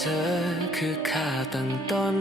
เธอคือข้าตั้งต้น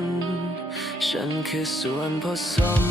ฉันคือส่วนผสม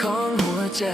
ของหัวใจ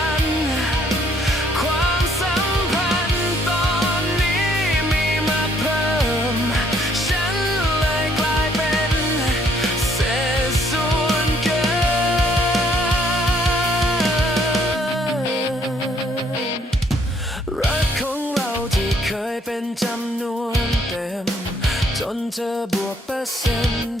นเธอบวกเปอร์เซ็นต์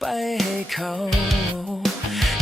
ไปให้เขา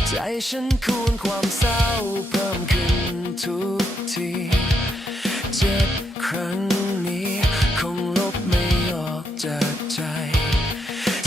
ใจฉันคูณความเศร้าเพิ่มขึ้นทุกทีเจ็บครั้งนี้คงลบไม่ออกจากใจ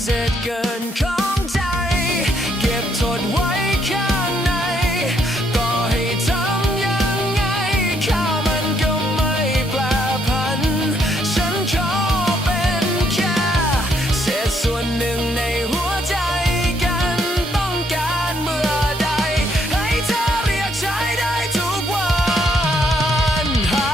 เสร็จเกินเขา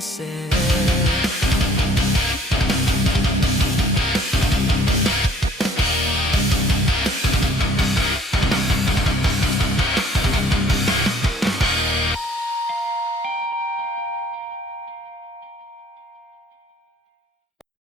sunset.